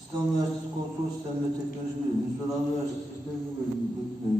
İstanbul Üniversitesi Kontrol Sistemi ve Teknoloji Bölümü, Anadolu Üniversitesi Sistemi Bölümü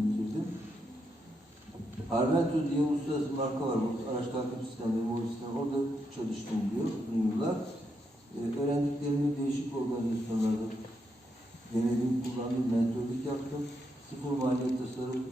bitirdim. Arvento diye uluslararası marka var. Bu araç takip sistemleri, bu sistem. Orada çalıştım diyor uzun yıllar. Ee, öğrendiklerimi değişik organizasyonlarda denedim, kullandım, mentorluk yaptım. Sıfır maliyet tasarım,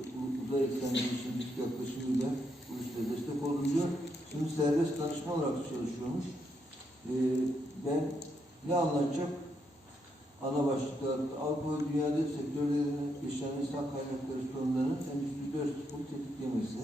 uzay eksenli girişimcilik yaklaşımıyla bu işte destek oldum diyor. Şimdi serbest danışma olarak çalışıyormuş. Ee, ben ne anlatacak? Ana başlıkta Avrupa ve dünyada sektörlerine yaşayan insan kaynakları sorunlarının Endüstri 4.0 tetiklemesi,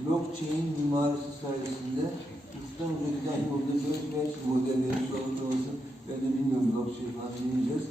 blockchain mimarisi sayesinde uçtan uca giden yolda göçmeyen modellerin sorumlaması, ben de bilmiyorum blockchain falan dinleyeceğiz.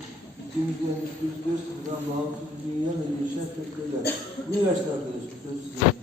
Ülkemizde Endüstri 4.0'dan bağımsız dünya ve gelişen sektörler. Arkadaşım söz size.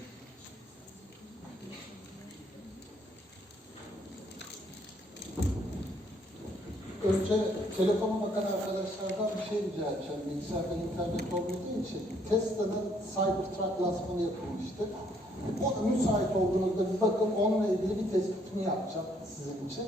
Rica edeceğim. Bilgisayarda internet olmadığı için Tesla'nın Cybertruck lansmanı yapılmıştı. O müsait olduğunuzda bir bakın onunla ilgili bir tespitimi yapacağım sizin için.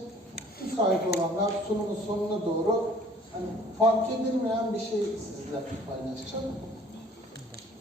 Müsait olanlar sunumun sonuna doğru hani fark edilmeyen bir şey sizlerle paylaşacağım.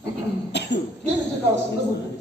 Gelecek aslında bugün.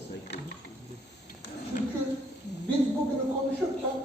Çünkü biz bugünü konuşurken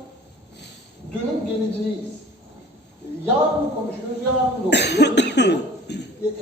dünün geleceğiyiz. Yarın konuşuyoruz, yarın da oluyor.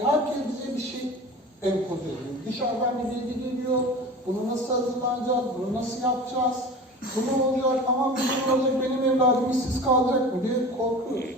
Herkes bize bir şey empoze ediyor. Dışarıdan bir bilgi geliyor, bunu nasıl hazırlanacağız, bunu nasıl yapacağız, bu ne olacak, aman bir şey olacak, benim evladım işsiz kalacak mı diye korkuyoruz.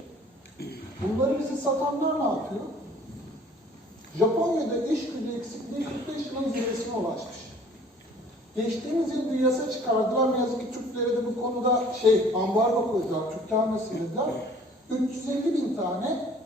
Bunları bize satanlar ne yapıyor? Japonya'da iş gücü eksikliği 45 yılın zirvesine ulaşmış. Geçtiğimiz yıl bir yasa çıkardılar. Ne yazık ki Türklere de bu konuda şey ambargo koydular. Türk gelmesin dediler. 350 bin tane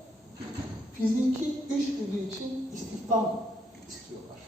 fiziki iş gücü için istihdam istiyorlar.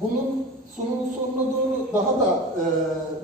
Bunun sunumun sonuna doğru daha da e,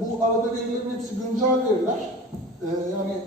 bu arada verilerin hepsi güncel veriler. E, yani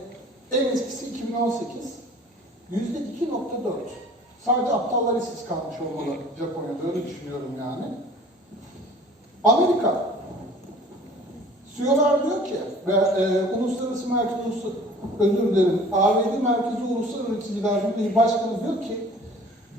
en eskisi 2018. Yüzde 2.4. Sadece aptallar işsiz kalmış olmalı Japonya'da öyle düşünüyorum yani. Amerika CEO'lar diyor ki ve e, Uluslararası Merkezi Ulusal, özür dilerim, ABD Merkezi Ulusal Yöneticiler Birliği Başkanı diyor ki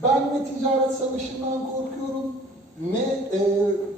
ben ne ticaret savaşından korkuyorum, ne e,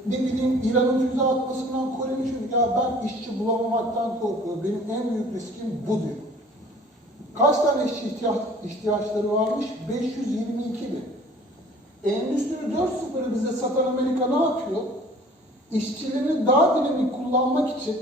ne bileyim İran'ın füze atmasından Kore'nin şu ya ben işçi bulamamaktan korkuyorum. Benim en büyük riskim bu diyor. Kaç tane işçi ihtiyaç, ihtiyaçları varmış? 522 bin. Endüstri 4.0'ı bize satan Amerika ne yapıyor? İşçilerini daha dinamik kullanmak için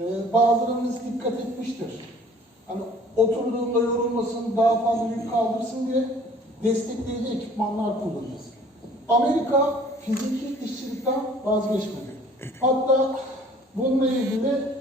e, bazılarınız dikkat etmiştir. Hani oturduğunda yorulmasın, daha fazla yük kaldırsın diye destekleyici ekipmanlar kullanıyor. Amerika fiziki işçilikten vazgeçmedi. Hatta bununla ilgili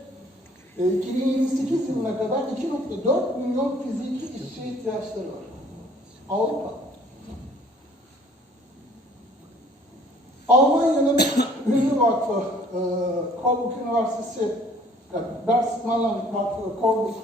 e, 2028 yılına kadar 2.4 milyon fiziki işçiye ihtiyaçları var. Avrupa. Almanya'nın ünlü vakfı, e, Coburg Üniversitesi, yani Berchtesgaden Vakfı, Coburg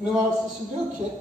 Üniversitesi diyor ki,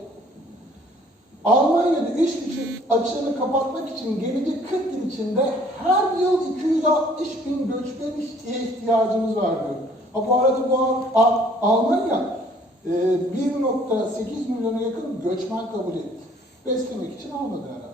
Almanya'da iş gücü açığını kapatmak için gelecek 40 yıl içinde her yıl 260 bin göçmen işçiye ihtiyacımız var diyor. Ha, bu arada bu Al- Al- Almanya e, 1.8 milyona yakın göçmen kabul etti. Beslemek için almadı herhalde.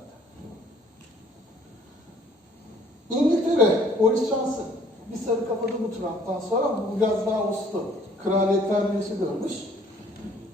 İngiltere, Boris Johnson bir sarı kafadı bu Trump'tan sonra bu biraz daha uslu. Kraliyet terbiyesi görmüş.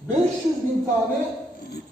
500 bin tane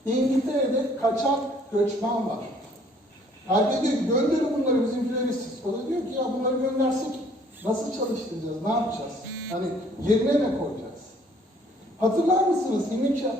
İngiltere'de kaçak göçmen var. Herkes diyor ki gönderin bunları bizimkiler işsiz. O da diyor ki ya bunları göndersek nasıl çalıştıracağız, ne yapacağız? Hani yerine ne koyacağız? Hatırlar mısınız? Ç-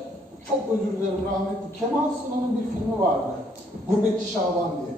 çok özür dilerim rahmetli. Kemal Sunal'ın bir filmi vardı. Gurbetçi Şaban diye.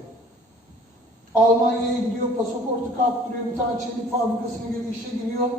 Almanya'ya gidiyor, pasaportu kaptırıyor, bir tane çelik fabrikasına giriyor, işe giriyor.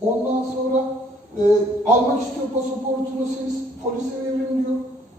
Ondan sonra e, almak istiyor pasaportunu, siz polise verin diyor.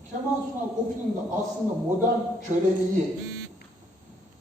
Kemal Sunal o filmde aslında modern köleliği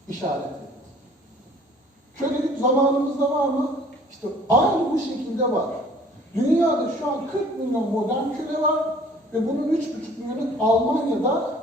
işaret etti. Kölelik zamanımızda var mı? İşte aynı bu şekilde var. Dünyada şu an 40 milyon modern köle var ve bunun 3,5 milyonu Almanya'da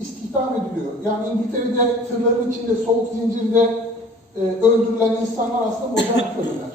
istihdam ediliyor. Yani İngiltere'de tırların içinde soğuk zincirde e, öldürülen insanlar aslında modern köleler.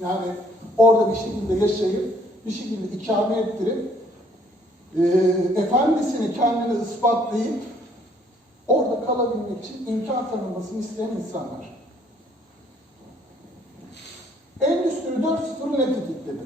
Yani orada bir şekilde yaşayıp, bir şekilde ikame ettirip e, efendisini kendini ispatlayıp orada kalabilmek için imkan tanınmasını isteyen insanlar. Endüstri 4.0'ı ne tetikledi?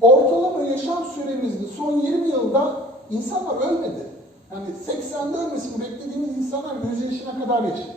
Ortalama yaşam süremizde son 20 yılda insanlar ölmedi. Yani 80'de ölmesini beklediğimiz insanlar 100 yaşına kadar yaşadı.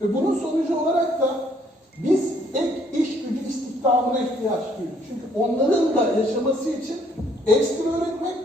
Ve bunun sonucu olarak da biz ek iş gücü istihdamına ihtiyaç duyduk. Çünkü onların da yaşaması için ekstra üretmek,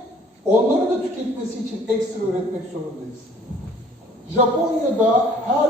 onları da tüketmesi için ekstra üretmek zorundayız. Japonya'da her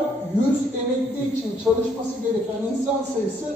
100 emekli için çalışması gereken insan sayısı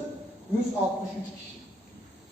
163 kişi.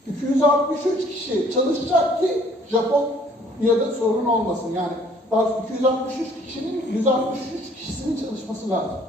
263 kişi çalışacak ki Japonya'da sorun olmasın. Yani daha doğrusu 263 kişinin 163 kişisinin çalışması lazım.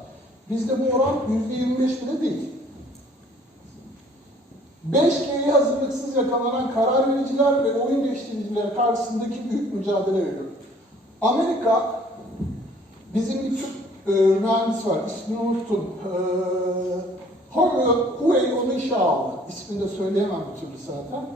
Bizde bu oran %25 bile değil. 5G'ye hazırlıksız yakalanan karar vericiler ve oyun geliştiriciler karşısındaki büyük mücadele veriyor. Amerika, bizim bir Türk e, mühendis var, ismini unuttum. E, Huawei onu işe aldı. İsmini de söyleyemem bir türlü zaten.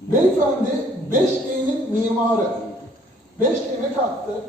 Beyefendi 5G'nin mimarı. 5G ne kattı?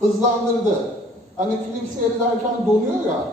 Hızlandırdı. Hani film seyrederken donuyor ya,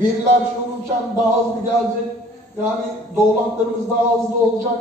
veriler şey olurken daha hızlı gelecek, yani doğulanlarımız daha hızlı olacak.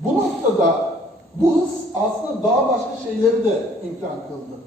Bu noktada bu hız aslında daha başka şeyleri de imkan kıldı.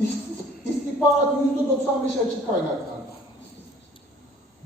İst- İstihbarat %95 açık kaynaklarda.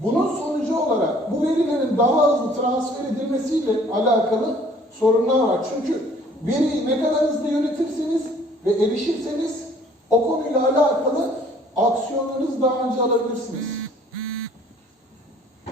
Bunun sonucu olarak bu verilerin daha hızlı transfer edilmesiyle alakalı sorunlar var. Çünkü veriyi ne kadar hızlı yönetirseniz ve erişirseniz o konuyla alakalı aksiyonlarınızı daha önce alabilirsiniz.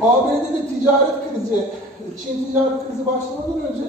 ABD'de ticaret krizi, Çin ticaret krizi başlamadan önce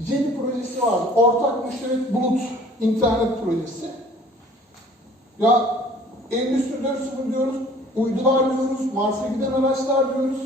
JEDI projesi vardı. Ortak müşterek bulut internet projesi. Ya Endüstri 4.0 diyoruz, uydular diyoruz, Mars'a giden araçlar diyoruz.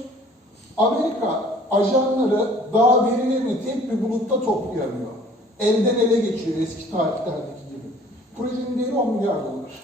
Amerika ajanları daha verilerini tek bir bulutta toplayamıyor. Elden ele geçiyor eski tarihlerdeki gibi. Projenin değeri 10 milyar dolar.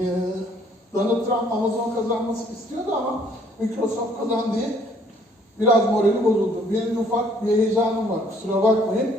Ee, Donald Trump Amazon kazanması istiyordu ama Microsoft kazandı biraz morali bozuldu. Benim ufak bir heyecanım var kusura bakmayın.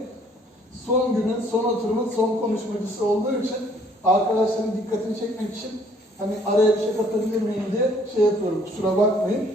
Son günün, son oturumun son konuşmacısı olduğu için arkadaşların dikkatini çekmek için hani araya bir şey katabilir miyim diye şey yapıyorum kusura bakmayın.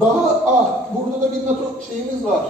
Daha ah burada da bir NATO şeyimiz var.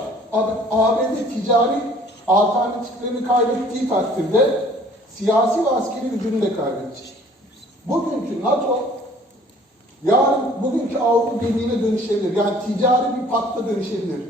ABD ticari alternatiflerini kaybettiği takdirde siyasi ve askeri gücünü de kaybedecek. Bugünkü NATO yarın bugünkü Avrupa Birliği'ne dönüşebilir. Yani ticari bir patla dönüşebilir.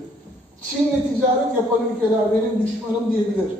Çin'le ticaret yapan ülkeler benim düşmanım diyebilir.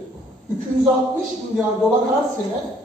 260 milyar dolar her sene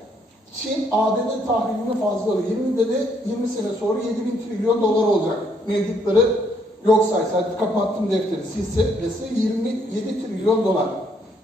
Çin ABD tahribini fazla alıyor. 20'de de 20 sene sonra 7 bin trilyon dolar olacak. Mevcutları yok saysaydı kapattım defteri silse dese 27 trilyon dolar.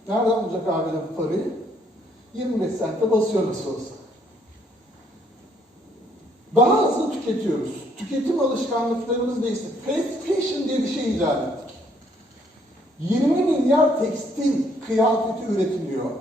Nereden bulacak ABD bu parayı? 25 sentte basıyor nasıl olsa. Daha hızlı tüketiyoruz. Tüketim alışkanlıklarımız değişti. Fast fashion diye bir şey icat ettik. 20 milyar tekstil kıyafeti üretiliyor.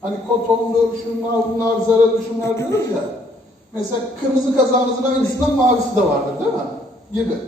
Hani kotonlu, şunlar, bunlar, zaralı, şunlar diyoruz ya. Mesela kırmızı kazağınızın aynısından mavisi de vardır değil mi? Gibi.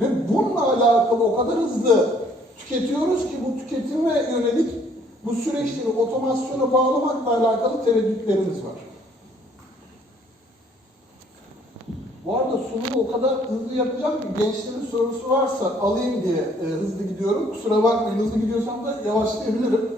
Ve bununla alakalı o kadar hızlı tüketiyoruz ki bu tüketime yönelik bu süreçleri otomasyona bağlamakla alakalı tereddütlerimiz var. Bu arada sunumu o kadar hızlı yapacağım ki gençlerin sorusu varsa alayım diye e, hızlı gidiyorum. Kusura bakmayın hızlı gidiyorsam da yavaşlayabilirim.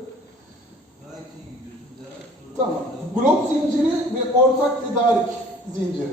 Tamam. Blok zinciri ve ortak tedarik zinciri.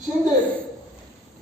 Şimdi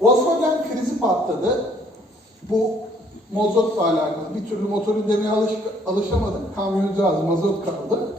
Volkswagen krizi patladı. Bu mazotla alakalı. Bir türlü motoru demeye alış, alışamadık. Kamyoncağız mazot kaldı.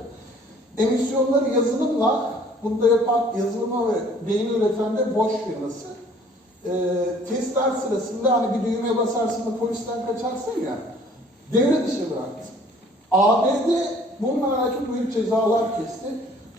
Emisyonları yazılımla, bunu yapan yazılıma ve beyin üreten de Bosch firması. Ee, testler sırasında hani bir düğmeye basarsın da polisten kaçarsın ya, devre dışı bıraktı. ABD bununla alakalı büyük cezalar kesti.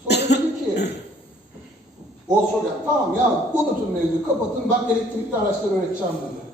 Sonra dedi ki Volkswagen tamam ya unutun mevzuyu kapatın ben elektrikli araçlar üreteceğim dedi.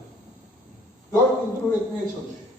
Dört yıldır üretmeye çalışıyor.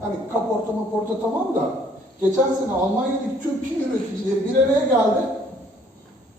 Hani kaporta maporta tamam da geçen sene Almanya'daki tüm pil üreticileri bir araya geldi.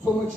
Sonuç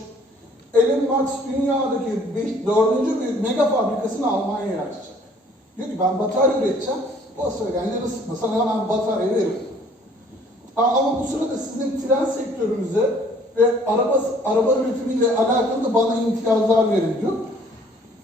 Elon Musk dünyadaki beş, dördüncü büyük mega fabrikasını Almanya'ya açacak. Diyor ki ben batarya üreteceğim. Volkswagen canı sıkma sana hemen batarya veririm. Ama bu sırada sizin tren sektörünüze ve araba araba üretimiyle alakalı da bana imtiyazlar verin diyor.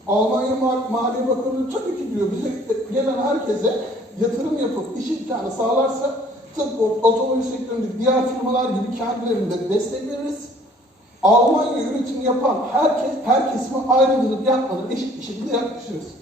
Almanya Mal Maliye Bakanı tabii ki diyor bize gelen herkese yatırım yapıp iş imkanı sağlarsa tıpkı otomobil sektöründeki diğer firmalar gibi kendilerine destek veririz. Almanya üretim yapan herkes, her kesime ayrımcılık yapmadan eşit bir şekilde yaklaşırız.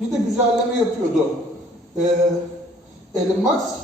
Bir de güzelleme yapıyordu ee, Elon Musk.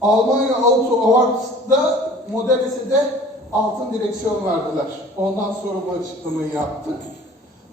Almanya Auto Awards'da Model S'de altın direksiyon verdiler. Ondan sonra bu açıklamayı yaptık.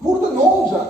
Burada ne olacak?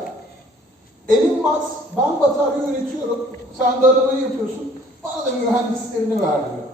Elon Musk, ben batarya üretiyorum, sen de arabayı yapıyorsun, bana da mühendislerini ver diyor.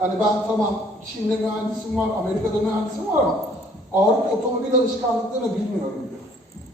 Yani ben tamam Çin'de mühendisim var, Amerika'da mühendisim var ama Avrupa otomobil alışkanlıklarını bilmiyorum diyor.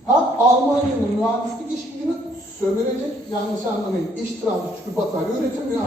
Hem Almanya'nın mühendislik iş gücünü sömürecek, yanlış anlamayın, iş transferi çünkü batarya üretemiyor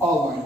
Almanya.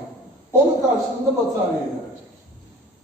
Onun karşılığında bataryayı verecek.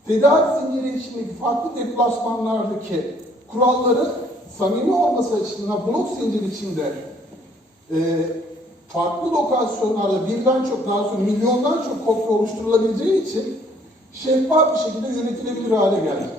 Tedarik zinciri içindeki farklı deplasmanlardaki kuralları samimi olması açısından blok zinciri içinde e, farklı lokasyonlarda birden çok, daha sonra milyondan çok kopya oluşturulabileceği için şeffaf bir şekilde yönetilebilir hale geldi.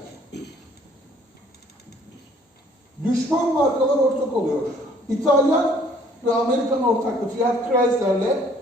Düşman markalar ortak oluyor. İtalyan ve Amerikan ortaklığı Fiat Chrysler'le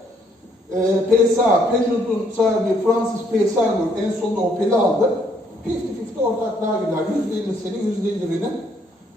e, PSA, Peugeot'un sahibi Francis PSA Group en sonunda Opel'i aldı. 50-50 ortaklığa gider. %50 senin, %50'nin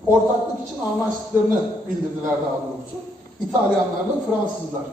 ortaklık için anlaştıklarını bildirdiler daha doğrusu. İtalyanlarla Fransızlar.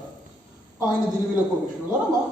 Aynı dili bile konuşuyorlar ama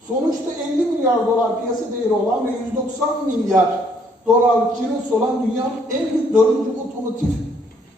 sonuçta 50 milyar dolar piyasa değeri olan ve 190 milyar dolarlık cirosu olan dünyanın en büyük dördüncü otomotiv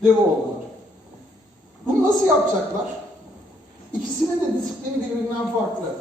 devi oldular. Bunu nasıl yapacaklar? İkisinin de disiplini birbirinden farklı.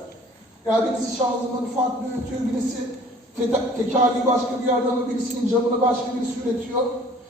Yani birisi şanzımanı farklı üretiyor, birisi te- tekerleği başka bir yerden birisinin camını başka birisi üretiyor.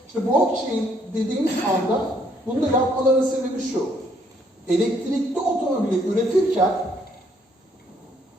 İşte blockchain dediğimiz anda bunu da yapmalarının sebebi şu. Elektrikli otomobili üretirken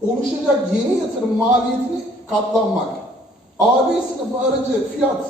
oluşacak yeni yatırım maliyetini katlanmak. AB sınıfı aracı fiyat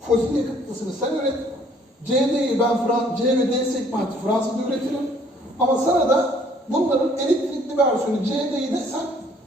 fosil yakıtlısını sen üret. CD'yi ben Fran C ve D segmenti Fransa'da üretirim. Ama sana da bunların elektrikli versiyonu CD'yi de sen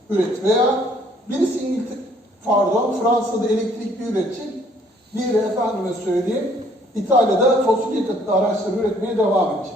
üret. Veya birisi İngiltere, pardon Fransa'da elektrikli üretecek. Diğeri efendime söyleyeyim İtalya'da fosil yakıtlı araçları üretmeye devam edecek.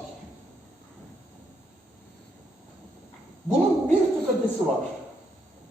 Bunun bir tık ötesi var.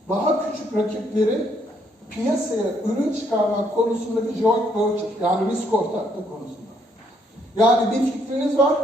Daha küçük rakiplerin piyasaya ürün çıkarmak konusundaki joint venture yani risk ortaklığı konusunda. Yani bir fikriniz var,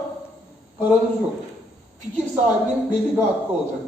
paranız yok. Fikir sahibinin belli bir hakkı olacak.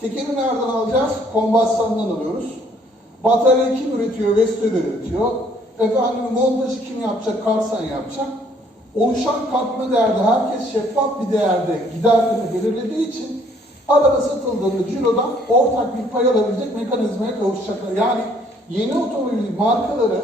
Tekeri nereden alacağız? Kombasyondan alıyoruz. Bataryayı kim üretiyor? Vestel üretiyor. Efendim montajı kim yapacak? Karsan yapacak. Oluşan katma değerde herkes şeffaf bir değerde giderlerini belirlediği için araba satıldığında cirodan ortak bir pay alabilecek mekanizmaya kavuşacaklar. Yani yeni otomobil markaları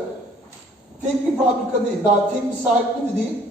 tek bir fabrika değil, daha tek bir sahipliği de değil,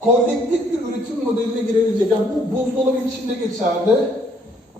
kolektif bir üretim modeline girebilecek. Yani bu buzdolabı için de geçerli,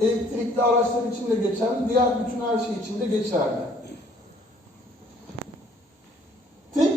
elektrikli araçlar için de geçerli, diğer bütün her şey için de geçerli.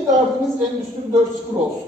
Tek derdimiz Endüstri 4.0 olsun.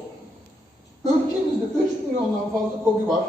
Ülkemizde 3 milyondan fazla kobi var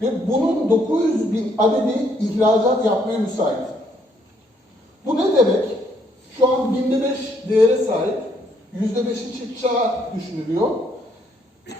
ve bunun 900 bin adedi ihracat yapmaya müsait. Bu ne demek? Şu an binde 5 değere sahip, yüzde beşin çıkacağı düşünülüyor.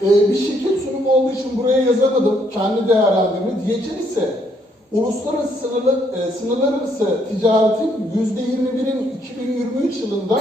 Ee, bir şirket sunumu olduğu için buraya yazamadım kendi değerlendirme. Diyeceğim ise uluslararası sınırlı, e, sınırlar arası ticaretin yüzde 21'in 2023 yılında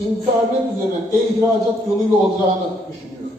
internet üzerinden e-ihracat yoluyla olacağını düşünüyorum.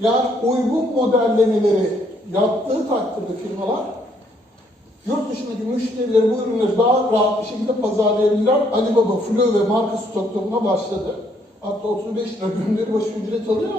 Yani uygun modellemeleri yaptığı takdirde firmalar yurt dışındaki müşterileri bu ürünleri daha rahat bir şekilde pazarlayabilirler. Alibaba, Flo ve marka stoklarına başladı. Hatta 35 lira gönderi başı ücret alıyor.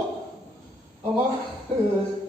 Ama e,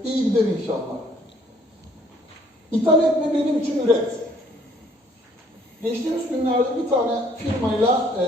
iyi gider inşallah. İthal etme benim için üret. Geçtiğimiz günlerde bir tane firmayla e,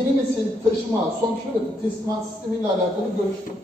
yeni nesil taşıma, son kilometre teslimat sistemiyle alakalı görüştüm.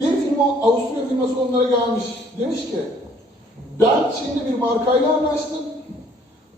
Bir firma, Avusturya firması onlara gelmiş. Demiş ki, ben Çin'de bir markayla anlaştım.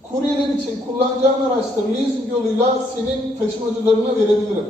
Kuryeler için kullanacağın araçları leasing yoluyla senin taşımacılarına verebilirim.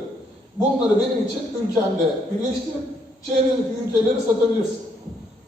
Bunları benim için ülkende birleştirip çevredeki ülkeleri satabilirsin.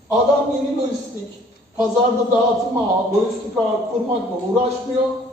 Adam yeni lojistik, pazarda dağıtım ağı, lojistik ağı kurmakla uğraşmıyor.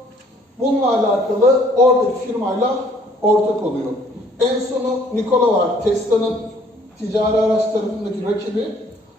Bununla alakalı oradaki firmayla ortak oluyor. En sonu Nikola var. Tesla'nın ticari araç tarafındaki rakibi.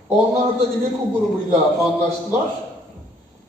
Onlar da Iveco grubuyla anlaştılar.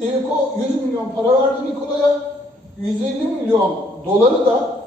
Iveco 100 milyon para verdi Nikola'ya. 150 milyon doları da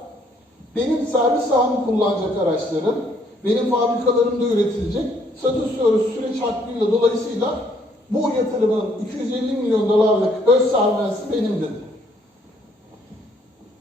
benim servis sahamı kullanacak araçların, benim fabrikalarımda üretilecek satışıyoruz süreç hakkıyla dolayısıyla bu yatırımın 250 milyon dolarlık öz sermayesi benim dedi.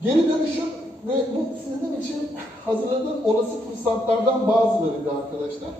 Geri dönüşüm ve bu sizin için hazırladığım olası fırsatlardan bazılarıydı arkadaşlar.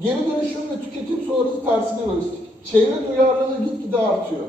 Geri dönüşüm ve tüketim sonrası tersine lojistik. Çevre duyarlılığı gitgide artıyor.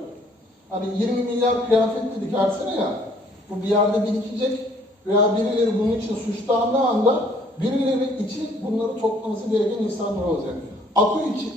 Hani 20 milyar kıyafet dedik her sene ya. Bu bir yerde birikecek veya birileri bunun için suçlandığı anda birileri için bunları toplaması gereken insanlar olacak. Akü için,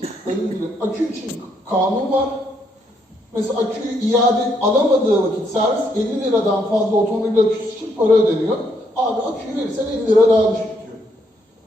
akü için kanun var. Mesela aküyü iade alamadığı vakit servis 50 liradan fazla otomobil aküsü için para ödeniyor. Abi aküyü verirsen 50 lira daha düşük diyor.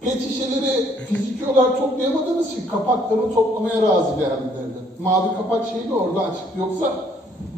Pet şişeleri fiziki olarak toplayamadığımız için kapaklarını toplamaya razı geldi devlet. Mavi kapak şeyi de oradan çıktı. Yoksa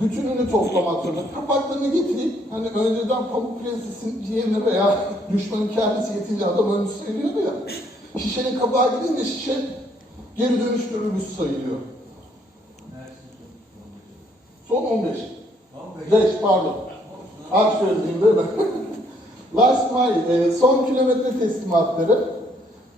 bütününü toplamak zorunda. Kapaklarını getireyim. Hani önceden pamuk prensesin yerine veya düşmanın kendisi yetince adam ölmüş sayılıyordu ya. Şişenin kapağı gidince şişe geri dönüştürülmüş sayılıyor. Son 15. 5 pardon. Az söyleyeyim değil mi? Last mile, e, son kilometre teslimatları.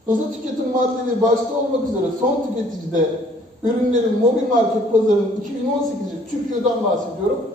Hızlı tüketim maddeleri başta olmak üzere son tüketicide ürünlerin mobil market pazarının 2018 Türkiye'den bahsediyorum.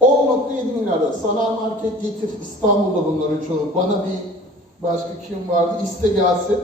10.7 milyarda sanayi market getir İstanbul'da bunların çoğu. Bana bir başka kim vardı? İste gelsin.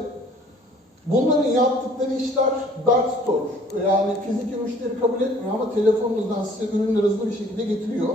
Bunların yaptıkları işler dark store. Yani fiziki müşteri kabul etmiyor ama telefonunuzdan size ürünleri hızlı bir şekilde getiriyor.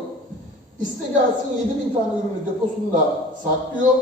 İste gelsin 7000 tane ürünü deposunda saklıyor.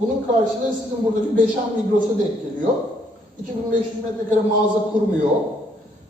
Bunun karşılığı sizin buradaki Beşen Migros'a denk geliyor. 2500 metrekare mağaza kurmuyor.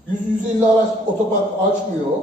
100-150 araç otopark açmıyor.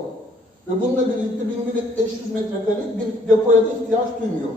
Ve bununla birlikte 1500 metrekarelik bir depoya da ihtiyaç duymuyor.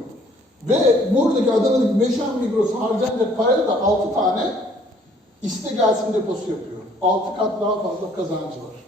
Ve buradaki Adana'daki Beşen Migros harcanacak parayla da 6 tane iste gelsin deposu yapıyor. 6 kat daha fazla kazancı var.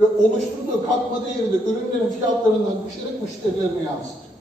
Ve oluşturduğu katma değeri de ürünlerin fiyatlarından düşerek müşterilerine yansıtıyor.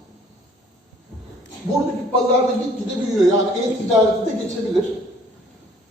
Buradaki pazarda gitgide büyüyor. Yani e-ticareti de geçebilir.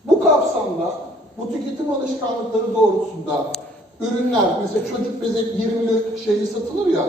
Bu kapsamda bu tüketim alışkanlıkları doğrultusunda ürünler, mesela çocuk bezek 20'li şeyi satılır ya,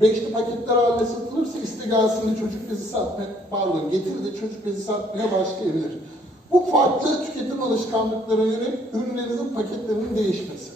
beşli paketler halinde satılırsa iste gelsin de çocuk bezi satmaya, pardon getir de çocuk bezi satmaya başlayabilir. Bu farklı tüketim alışkanlıklarına yönelik ürünlerinizin paketlerinin değişmesi.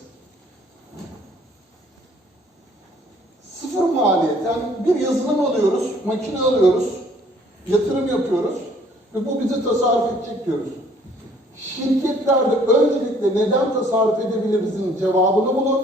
Sıfır maliyet. Yani bir yazılım alıyoruz, makine alıyoruz, yatırım yapıyoruz ve bu bize tasarruf edecek diyoruz. Şirketlerde öncelikle neden tasarruf edebilirizin cevabını bulun.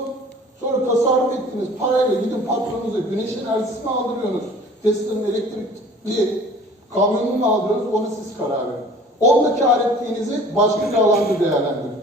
Sonra tasarruf ettiğiniz parayla gidin patronunuza güneş enerjisi mi aldırıyorsunuz? Tesla'nın elektrikli kamyonunu mu aldırıyorsunuz? Ona siz karar verin. Onunla kar ettiğinizi başka bir alanda değerlendirin.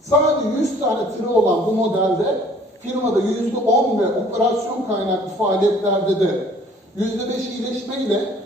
Sadece 100 tane tırı olan bu modelde firmada %10 ve operasyon kaynaklı faaliyetlerde de %5 iyileşmeyle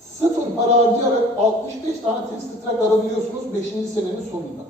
sıfır para harcayarak 65 tane test trak arabiliyorsunuz 5. senenin sonunda.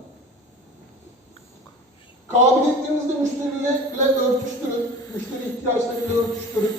Kabiliyetlerinizi müşterilerle örtüştürün. Müşteri ihtiyaçlarıyla örtüştürün.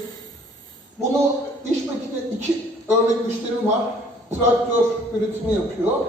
Bunu iş makine iki örnek müşterim var. Traktör üretimi yapıyor.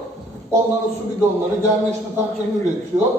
Onların su bidonları, gelmeşme tanklarını üretiyor.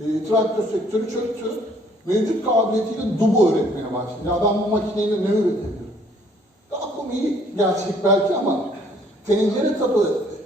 E, traktör sektörü çöktü. Mevcut kabiliyetiyle dubu üretmeye başladı. Ben bu makineyle ne üretebilirim? Daha komiği gerçek belki ama tencere tava,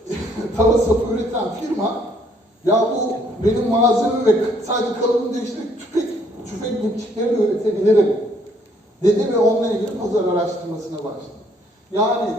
tava sapı üreten firma ya bu benim malzemem ve sadece kalıbını değiştirip tüfek, tüfek dipçikleri de üretebilirim dedi ve onunla ilgili pazar araştırmasına başladı. Yani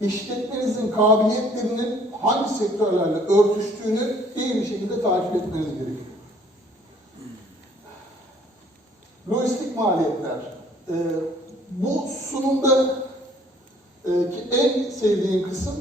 işletmenizin kabiliyetlerinin hangi sektörlerle örtüştüğünü iyi bir şekilde takip etmeniz gerekiyor. Lojistik maliyetler. Ee, bu sunumda e, en sevdiğim kısım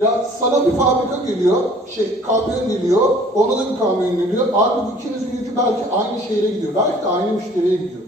ya sana bir fabrika geliyor, şey kamyon geliyor, ona da bir kamyon geliyor. Abi ikinizin yükü belki aynı şehre gidiyor, belki de aynı müşteriye gidiyor.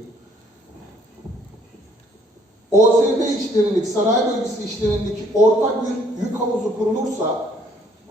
OSB işlerindeki, sanayi bölgesi işlerindeki ortak bir yük havuzu kurulursa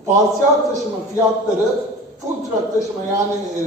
parsiyel taşıma fiyatları full truck taşıma yani e,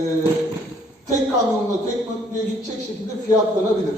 tek kamyonla tek noktaya gidecek şekilde fiyatlanabilir.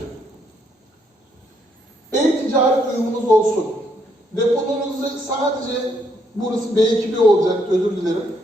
E-ticaret uyumunuz olsun. Deponunuzu sadece burası B2B olacak özür dilerim.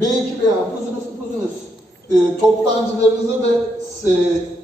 B2B yani puzunuz puzunuz. E, toptancılarınızı da e,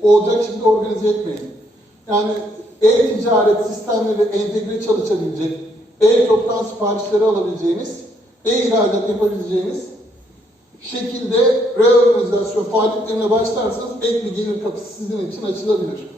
olacak şekilde organize etmeyin. Yani e-ticaret sistemleri entegre çalışabilecek, e-toptan siparişleri alabileceğiniz, e-ihracat yapabileceğiniz şekilde reorganizasyon faaliyetlerine başlarsanız ek bir gelir kapısı sizin için açılabilir.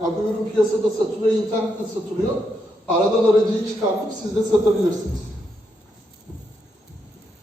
Ya bu ürün piyasada satılıyor, internette satılıyor. Aradan aracıyı çıkartıp siz de satabilirsiniz.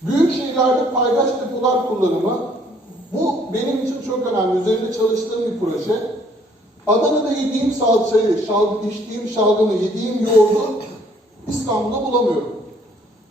Büyük şehirlerde paydaş depolar kullanımı. Bu benim için çok önemli. Üzerinde çalıştığım bir proje. Adana'da yediğim salçayı, şal, içtiğim şalgamı, yediğim yoğurdu İstanbul'da bulamıyorum.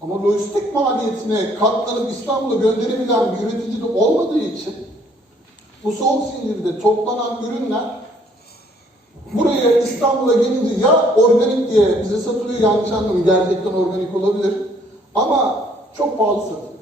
Ama lojistik maliyetine katlanıp İstanbul'a gönderebilen bir üretici de olmadığı için bu soğuk zincirde toplanan ürünler buraya İstanbul'a gelince ya organik diye bize satılıyor yanlış anlamayın gerçekten organik olabilir ama çok pahalı satılıyor.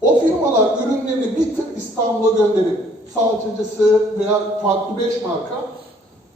O firmalar ürünlerini bir tık İstanbul'a gönderip salçacısı veya farklı 5 marka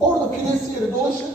orada piyasaya dolaşıp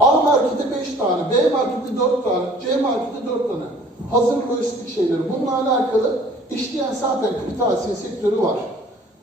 A markete 5 tane, B markete 4 tane, C markete 4 tane hazır lojistik şeyleri. Bununla alakalı işleyen zaten kırtasiye sektörü var.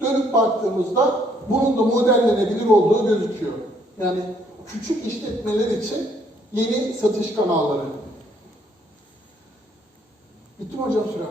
Dönüp baktığımızda bunun da modellenebilir olduğu gözüküyor. Yani küçük işletmeler için yeni satış kanalları. Bitti mi hocam süre?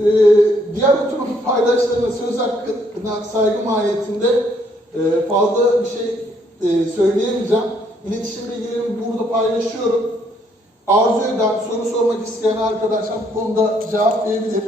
Ee, diğer oturum paydaşlarına söz hakkına saygı mahiyetinde e, fazla bir şey e, söyleyemeyeceğim. İletişim bilgilerimi burada paylaşıyorum. Arzu eden, soru sormak isteyen arkadaşlar bu konuda cevap verebilir.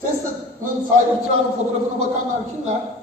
Tesla'nın Cybertruck'ın fotoğrafına bakanlar kimler?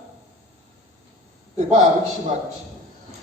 E, bayağı bir kişi bakmış.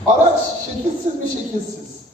Araç şekilsiz bir şekilsiz.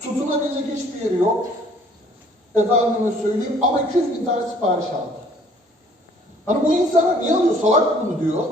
Tutunabilecek hiçbir yeri yok. Efendime söyleyeyim ama 200 bin tane sipariş aldı. Hani bu insanlar niye alıyor salak bunu diyor.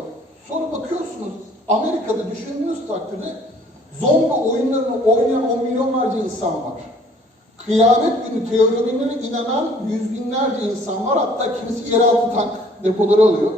Sonra bakıyorsunuz Amerika'da düşündüğünüz takdirde zombi oyunlarını oynayan on milyonlarca insan var. Kıyamet günü teorilerine inanan yüz binlerce insan var. Hatta kimisi yeraltı tank depoları alıyor.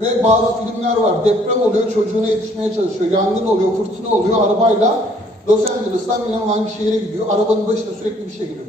Ve bazı filmler var. Deprem oluyor, çocuğuna yetişmeye çalışıyor. Yangın oluyor, fırtına oluyor. Arabayla Los Angeles'tan bilmem hangi şehire gidiyor. Arabanın başına sürekli bir şey geliyor.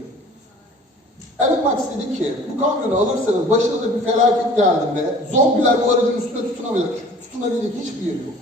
Elon Musk dedi ki, bu kamyonu alırsanız başınıza bir felaket geldiğinde zombiler bu aracın üstüne tutunamayacak. Çünkü tutunabilecek hiçbir yeri yok.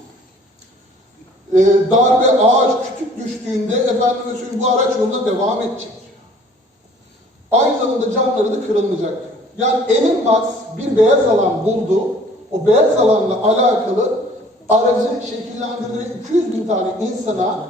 Ee, darbe, ağaç küçük düştüğünde efendime söyleyeyim bu araç yoluna devam edecek. Aynı zamanda camları da kırılmayacak. Yani Elon Musk bir beyaz alan buldu. O beyaz alanla alakalı aracı şekillendirerek 200 bin tane insana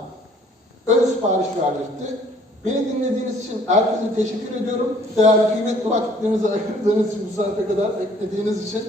ön sipariş verdirtti. Beni dinlediğiniz için herkese teşekkür ediyorum. Değerli kıymetli vakitlerinizi ayırdığınız için bu saate kadar beklediğiniz için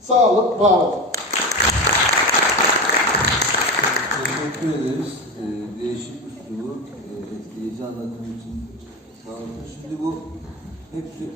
sağ olun, var olun. Teşekkür ederiz. Ee, değişik üslubu, e, etkileyici anlatım için sağ olun. Şimdi bu hepsi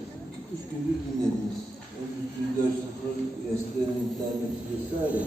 üç gündür dinlediniz. Endüstri 4.0, restlerin internet vesaire.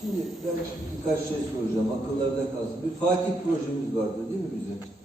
Şimdi ben birkaç şey soracağım. Akıllarda kalsın. Bir Fatih projemiz vardı değil mi bize?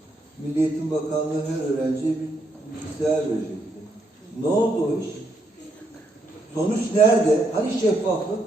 Milli Eğitim Bakanlığı her öğrenciye bir bilgisayar verecekti. Ne oldu o iş? Sonuç nerede? Hani şeffaflık?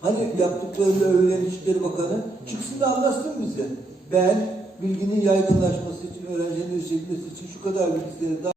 Hani yaptıklarını övülen İçişleri Bakanı? Çıksın da anlatsın bize. Ben bilginin yaygınlaşması için, öğrencilerin erişebilmesi için şu kadar bilgisayarı daha